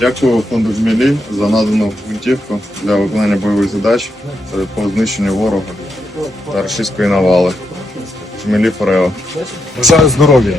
Дякую фонду Жмілі за надану пунктівку для виконання бойових задач по знищенню ворога та російської навали. «Змілі Форео. Бажаю здоров'я.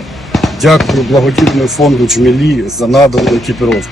Дякую благодійному фонду Джмілі за надану екіпіровку.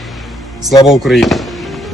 Слава Україні!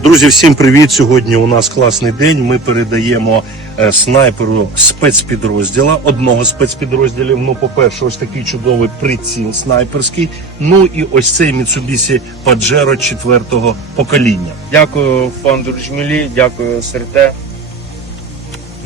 Друзі, всім привіт! Сьогодні у нас класний день. Ми передаємо е, снайперу спецпідрозділа, одного спецпідрозділів. Ну, по-перше, ось такий чудовий приціл снайперський. Ну і ось цей Mitsubishi Pajero четвертого покоління. Дякую фонду Джмілі, дякую СРТ.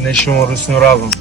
Нищимо русню разом.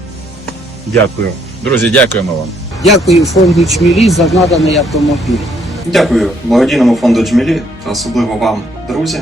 Дякую. Друзі, дякуємо вам. Дякую фонду Чмілі за наданий автомобіль. Дякую благодійному фонду Джмілі та особливо вам, друзі,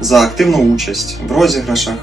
за активну участь в розіграшах,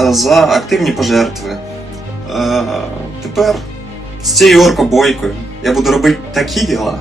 е, за активні пожертви. Е, Тепер з цією оркобойкою я буду робити такі діла,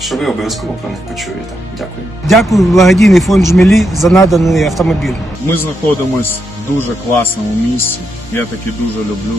що ви обов'язково про них почуєте. Дякую. Дякую благодійний фонд Жмілі за наданий автомобіль. Ми знаходимось в дуже класному місці. Я таки дуже люблю.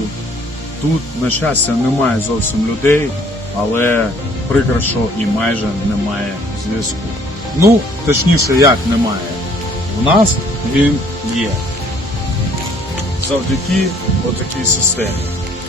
Тут, на щастя, немає зовсім людей, але прикро, що і майже немає зв'язку. Ну, точніше, як немає. У нас він є. Завдяки отакій системі.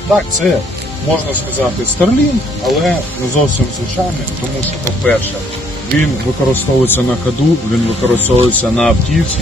Так, це можна сказати Starlink, але не зовсім звичайний, тому що, по-перше, він використовується на ходу, він використовується на автівці.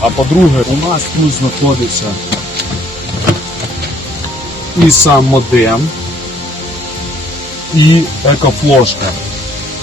А по-друге, у нас тут знаходиться і сам модем, і екофлошка,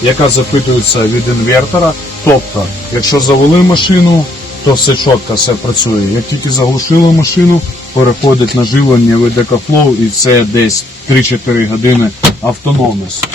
яка запитується від інвертора. Тобто, якщо завели машину, то все чітко, все працює. Як тільки заглушили машину, переходить на живлення екофлоу і це десь 3-4 години автономність.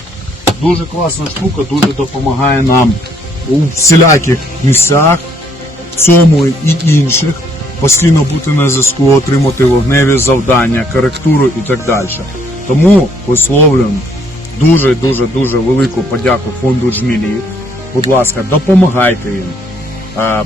Дуже класна штука, дуже допомагає нам у всіляких місцях, цьому і інших, постійно бути на зв'язку, отримати вогневі завдання, коректуру і так далі. Тому висловлюємо дуже дуже дуже велику подяку фонду Джмілі. Будь ласка, допомагайте їм.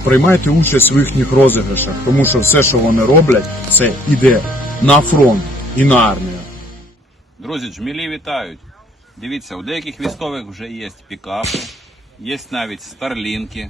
Приймайте участь в їхніх розіграшах, тому що все, що вони роблять, це іде на фронт і на армію. Друзі, джмілі вітають. Дивіться, у деяких військових вже є пікапи, є навіть старлінки,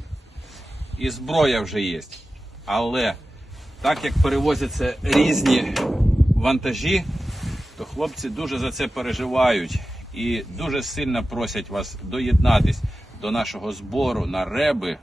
і зброя вже є. Але так як перевозяться різні вантажі, то хлопці дуже за це переживають і дуже сильно просять вас доєднатись до нашого збору на реби,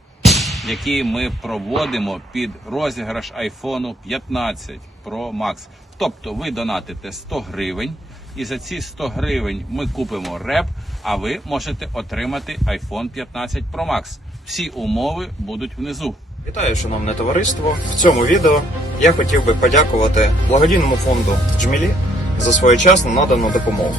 який ми проводимо під розіграш iPhone 15 Pro Max. Тобто ви донатите 100 гривень, і за ці 100 гривень ми купимо реп, а ви можете отримати iPhone 15 Pro Max. Всі умови будуть внизу. Вітаю, шановне товариство. В цьому відео я хотів би подякувати благодійному фонду Джмілі за своєчасно надану допомогу.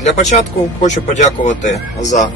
Для початку хочу подякувати за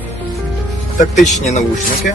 тактичні навушники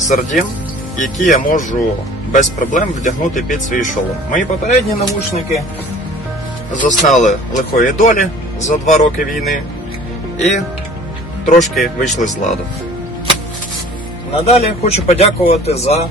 Sardin, які я можу без проблем вдягнути під свій шолом. Мої попередні навушники зазнали лихої долі за два роки війни і трошки вийшли з ладу. Надалі хочу подякувати за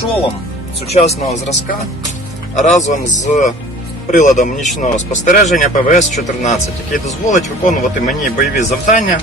шолом сучасного зразка разом з приладом нічного спостереження ПВС-14, який дозволить виконувати мені бойові завдання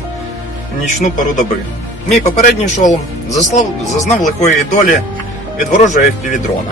в нічну пору доби. Мій попередній шолом заслав, зазнав лихої долі від ворожого FPV-дрона,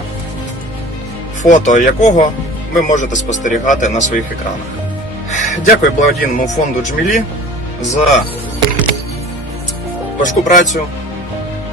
фото якого ви можете спостерігати на своїх екранах. Дякую благодійному фонду Джмілі за важку працю,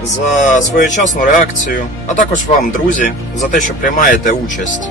за своєчасну реакцію, а також вам, друзі, за те, що приймаєте участь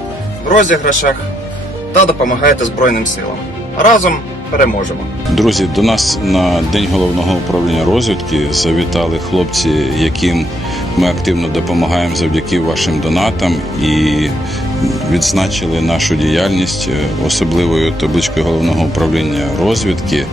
в розіграшах та допомагаєте Збройним силам. Разом переможемо! Друзі, до нас на день головного управління розвідки завітали хлопці, яким ми активно допомагаємо завдяки вашим донатам і відзначили нашу діяльність е, особливою табличкою головного управління розвідки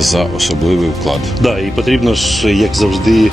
за особливий вклад. Да, і потрібно ж, як завжди,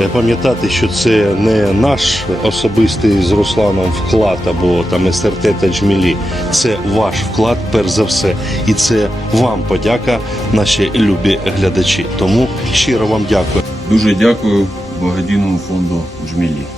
е, пам'ятати, що це не наш особистий з Русланом вклад або там СРТ та Джмілі. Це ваш вклад, перш за все. І це вам подяка, наші любі глядачі. Тому щиро вам дякую. Дуже дякую благодійному фонду Джмілі.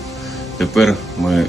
Тепер ми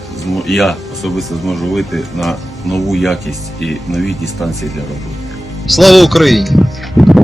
я особисто зможу вийти на нову якість і нові дистанції для роботи. Слава Україні!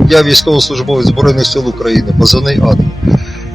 Я військовослужбовець Збройних сил України, позивний АД.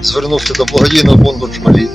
звернувся до благодійного фонду Джмалі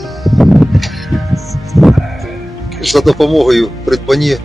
за допомогою в придбанні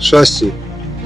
шасі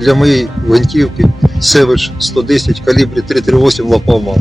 для моєї гвинтівки Севич 110 калібрі 338 лапа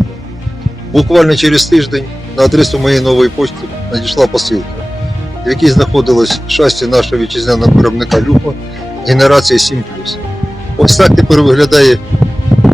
Буквально через тиждень на адресу моєї нової почти надійшла посилка, в якій знаходилось шасі нашого вітчизняного виробника Люпа генерації 7 Ось так тепер виглядає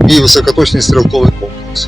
мій високоточний стрілковий комплекс.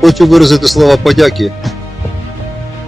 Хочу виразити слова подяки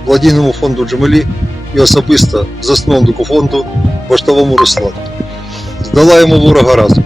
благодійному фонду Джемелі і особисто засновнику фонду Баштовому Руслану. Здолаємо ворога разом.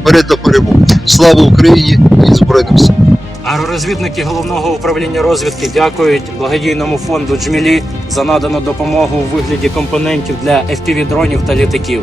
Вперед до перемоги. Слава Україні і Збройним силам! Аеророзвідники головного управління розвідки дякують благодійному фонду Джмілі за надану допомогу у вигляді компонентів для FPV-дронів та літаків.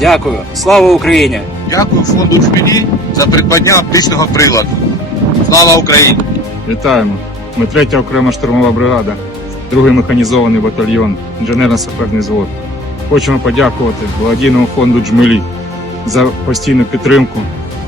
Дякую. Слава Україні! Дякую фонду Джмілі за придбання оптичного приладу. Слава Україні! Вітаємо. Ми третя окрема штурмова бригада, другий механізований батальйон, інженерно-саперний звод. Хочемо подякувати благодійному фонду Джмелі за постійну підтримку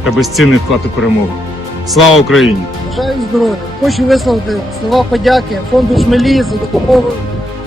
та безцінний вклад у перемогу. Слава Україні! Бажаю здоров'я. Хочу висловити слова подяки фонду Жмелі за допомогу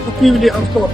купівлі авто.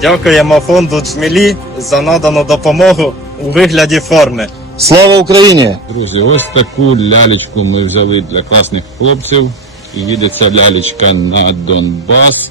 Дякуємо фонду Джмілі за надану допомогу у вигляді форми. Слава Україні! Друзі, ось таку лялечку ми взяли для класних хлопців. І їде ця лялечка на Донбас.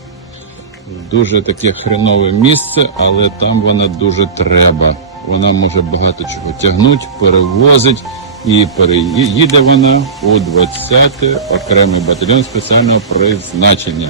Дуже таке хренове місце, але там вона дуже треба. Вона може багато чого тягнути, перевозить. І переїде вона у 20-й окремий батальйон спеціального призначення.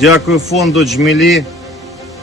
Дякую фонду Джмілі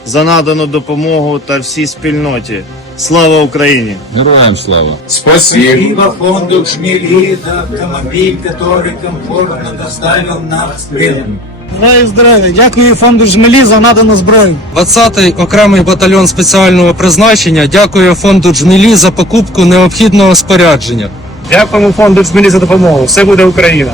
за надану допомогу та всій спільноті. Слава Україні! Героям слава! Спасибо фонду Джмілі за автомобіль, який комфортно доставив нас в Крим. Бажаю здоров'я. Дякую фонду Жмелі за надану зброю. 20-й окремий батальйон спеціального призначення дякує фонду Джмілі за покупку необхідного спорядження. Дякуємо фонду Джмілі за допомогу. Все буде Україна!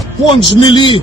Фонд Жмели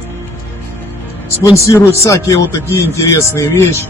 спонсирует всякие вот такие интересные вещи.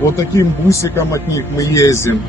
Вот таким бусиком от них мы ездим.